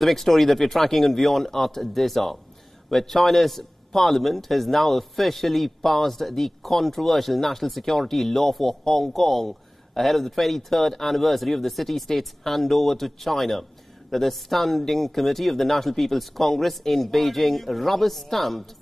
The big story that we're tracking on WION at this hour, where China's parliament has now officially passed the controversial national security law for Hong Kong ahead of the 23rd anniversary of the city-state's handover to China. The Standing Committee of the National People's Congress in Beijing rubber-stamped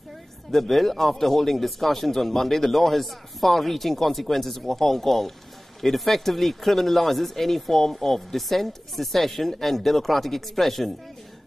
the bill after holding discussions on Monday. The law has far-reaching consequences for Hong Kong. It effectively criminalizes any form of dissent, secession and democratic expression.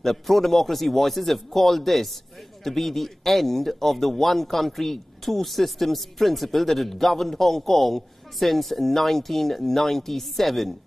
The pro-democracy voices have called this to be the end of the one country, two systems principle that had governed Hong Kong since 1997.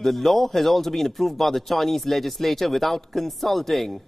The law has also been approved by the Chinese legislature without consulting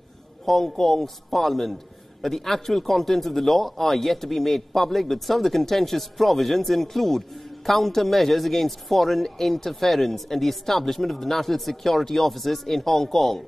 Hong Kong's parliament. But the actual contents of the law are yet to be made public, but some of the contentious provisions include countermeasures against foreign interference and the establishment of the national security offices in Hong Kong.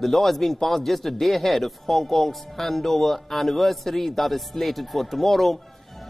The law has been passed just a day ahead of Hong Kong's handover anniversary that is slated for tomorrow.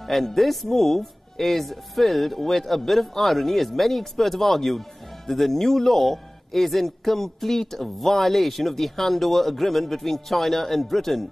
And this move is filled with a bit of irony as many experts have argued that the new law is in complete violation of the handover agreement between China and Britain.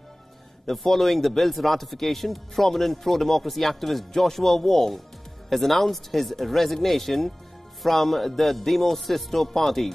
Now, following the bill's ratification, prominent pro-democracy activist Joshua Wong has announced his resignation from the Demosisto party.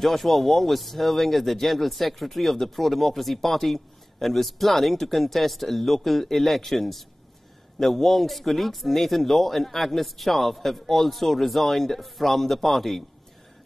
Joshua Wong was serving as the General Secretary of the Pro-Democracy Party and was planning to contest local elections. Now, Wong's colleagues Nathan Law and Agnes Chow have also resigned from the party.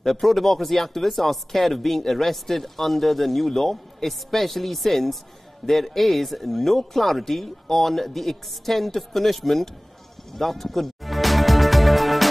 The pro-democracy activists are scared of being arrested under the new law, especially since there is no clarity on the extent of punishment that could Thank you